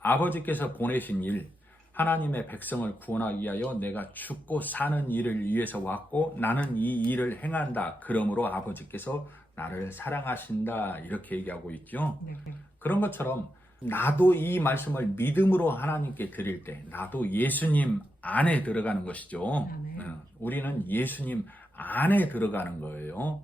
아버지께서 보내신 일, 하나님의 백성을 구원하기 위하여 내가 죽고 사는 일을 위해서 왔고 나는 이 일을 행한다. 그러므로 아버지께서 나를 사랑하신다. 이렇게 얘기하고 있죠. 네. 그런 것처럼 나도 이 말씀을 믿음으로 하나님께 드릴 때 나도 예수님 안에 들어가는 것이죠. 네. 어, 우리는 예수님 안에 들어가는 거예요.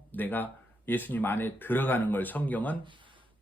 내가 예수님 안에 들어가는 걸 성경은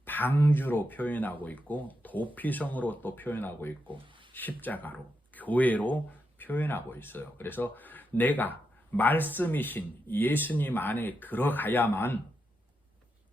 방주로 표현하고 있고 도피성으로 또 표현하고 있고 십자가로 교회로 표현하고 있어요. 그래서 내가 말씀이신 예수님 안에 들어가야만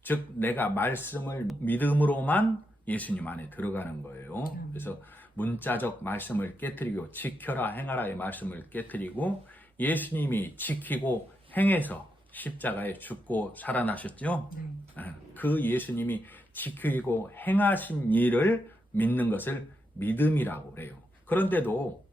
즉 내가 말씀을 믿음으로만 예수님 안에 들어가는 거예요. 그래서 문자적 말씀을 깨뜨리고 지켜라 행하라의 말씀을 깨뜨리고 예수님이 지키고 행해서 십자가에 죽고 살아나셨죠. 네. 예, 그 예수님이 지키고 행하신 일을 믿는 것을 믿음이라고 그래요. 그런데도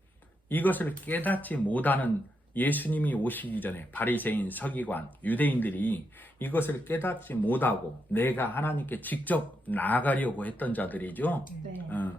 이것을 깨닫지 못하는 예수님이 오시기 전에 바리새인, 서기관, 유대인들이 이것을 깨닫지 못하고 내가 하나님께 직접 나아가려고 했던 자들이죠. 네. 어,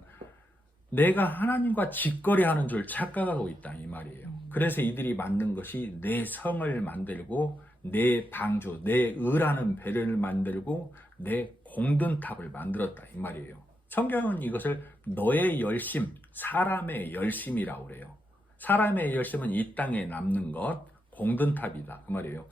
내가 하나님과 직거래하는 줄 착각하고 있다 이 말이에요. 그래서 이들이 만든 것이 내 성을 만들고 내 방주, 내 의라는 배를 만들고 내 공든 탑을 만들었다 이 말이에요. 성경은 이것을 너의 열심, 사람의 열심이라고 그래요. 사람의 열심은 이 땅에 남는 것, 공든 탑이다 그 말이에요.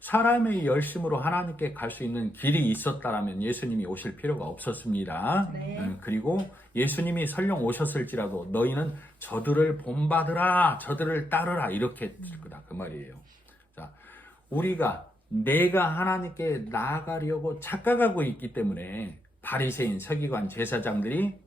사람의 열심으로 하나님께 갈 수 있는 길이 있었다라면 예수님이 오실 필요가 없었습니다. 네. 음, 그리고 예수님이 설령 오셨을지라도 너희는 저들을 본받으라, 저들을 따르라 이렇게 했을 거다 그 말이에요. 자, 우리가 내가 하나님께 나아가려고 착각하고 있기 때문에 바리새인, 서기관, 제사장들이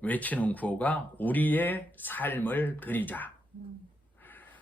외치는 구호가 우리의 삶을 드리자.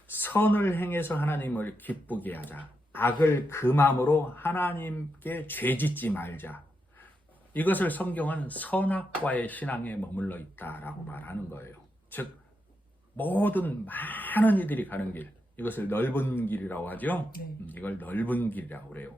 선을 행해서 하나님을 기쁘게 하자. 악을 금함으로 하나님께 죄짓지 말자. 이것을 성경은 선악과의 신앙에 머물러 있다라고 말하는 거예요. 즉 모든 많은 이들이 가는 길, 이것을 넓은 길이라고 하죠. 네. 음, 이걸 넓은 길이라고 그래요.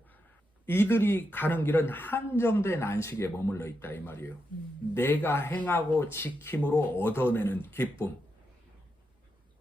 이들이 가는 길은 한정된 안식에 머물러 있다 이 말이에요. 내가 행하고 지킴으로 얻어내는 기쁨.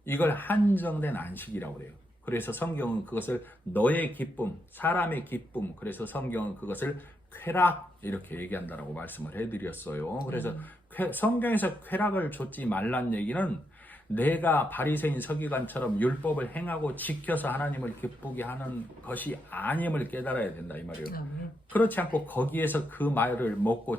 이걸 한정된 안식이라고 그래요. 그래서 성경은 그것을 너의 기쁨, 사람의 기쁨, 그래서 성경은 그것을 쾌락 이렇게 얘기한다라고 말씀을 해드렸어요. 그래서 쾌- 성경에서 쾌락을 줬지 말란 얘기는 내가 바리새인 서기관처럼 율법을 행하고 지켜서 하나님을 기쁘게 하는 것이 아님을 깨달아야 된다 이 말이에요. 네. 그렇지 않고 거기에서 그 말을 먹고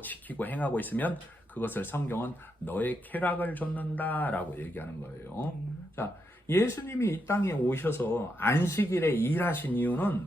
지키고 행하고 있으면 그것을 성경은 너의 쾌락을 줬는다라고 얘기하는 거예요. 자, 예수님이 이 땅에 오셔서 안식일에 일하신 이유는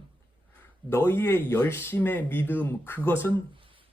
너희의 열심의 믿음 그것은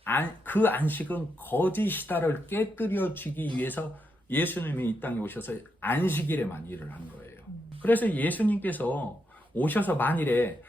안- 그 안식은 거짓이다를 깨뜨려 주기 위해서 예수님이 이 땅에 오셔서 안식일에만 일을 한 거예요. 그래서 예수님께서 오셔서 만일에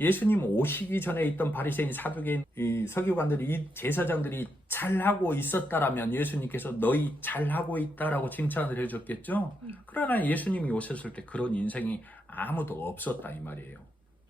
예수님 오시기 전에 있던 바리새인 사두개인 이 서기관들이 이 제사장들이 잘하고 있었다라면 예수님께서 너희 잘하고 있다라고 칭찬을 해줬겠죠. 그러나 예수님이 오셨을 때 그런 인생이 아무도 없었다 이 말이에요.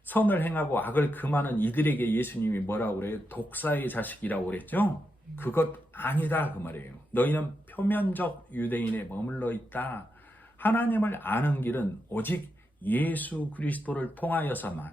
선을 행하고 악을 금하는 이들에게 예수님이 뭐라고 그래요? 독사의 자식이라고 그랬죠. 그것 아니다 그 말이에요. 너희는 표면적 유대인에 머물러 있다. 하나님을 아는 길은 오직 예수 그리스도를 통하여서만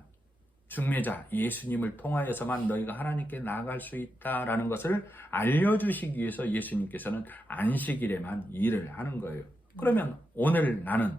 중매자 예수님을 통하여서만 너희가 하나님께 나아갈 수 있다라는 것을 알려주시기 위해서 예수님께서는 안식일에만 일을 하는 거예요. 그러면 오늘 나는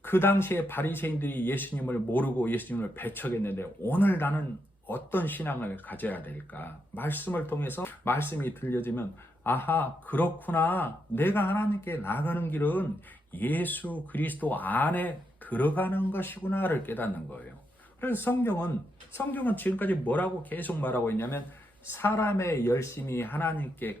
그 당시에 바리새인들이 예수님을 모르고 예수님을 배척했는데 오늘 나는 어떤 신앙을 가져야 될까? 말씀을 통해서 말씀이 들려지면 아하 그렇구나 내가 하나님께 나가는 길은 예수 그리스도 안에 들어가는 것이구나를 깨닫는 거예요. 그래서 성경은 성경은 지금까지 뭐라고 계속 말하고 있냐면 사람의 열심이 하나님께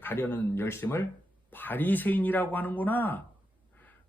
가려는 열심을 바리새인이라고 하는구나.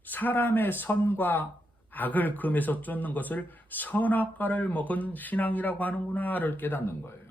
사람의 선과 악을 금에서 쫓는 것을 선악과를 먹은 신앙이라고 하는구나를 깨닫는 거예요.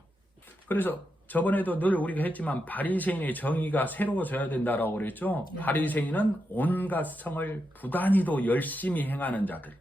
그래서 저번에도 늘 우리가 했지만 바리새인의 정의가 새로워져야 된다라고 그랬죠. 네. 바리새인은 온갖 성을 부단히도 열심히 행하는 자들.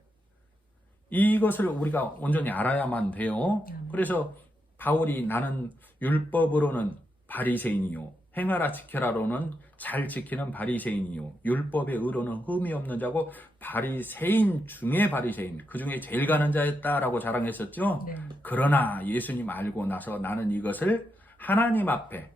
이것을 우리가 온전히 알아야만 돼요. 그래서 바울이 나는 율법으로는 바리새인이요 행하라 지켜라로는 잘 지키는 바리새인이요 율법의 의로는 흠이 없는 자고 바리새인 중에 바리새인 그 중에 제일 가는 자였다라고 자랑했었죠. 네. 그러나 예수님 알고 나서 나는 이것을 하나님 앞에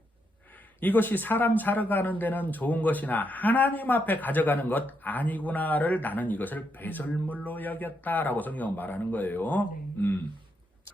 이것이 사람 살아가는 데는 좋은 것이나 하나님 앞에 가져가는 것 아니구나를 나는 이것을 배설물로 여겼다라고 성경은 말하는 거예요. 네. 음.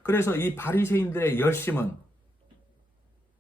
그래서 이 바리새인들의 열심은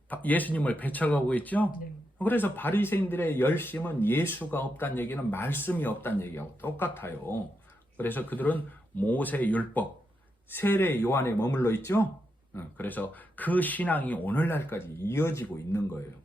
바- 예수님을 배척하고 있죠. 네. 그래서 바리새인들의 열심은 예수가 없다는 얘기는 말씀이 없다는 얘기하고 똑같아요. 그래서 그들은 모세 율법, 세례 요한에 머물러 있죠. 어, 그래서 그 신앙이 오늘날까지 이어지고 있는 거예요.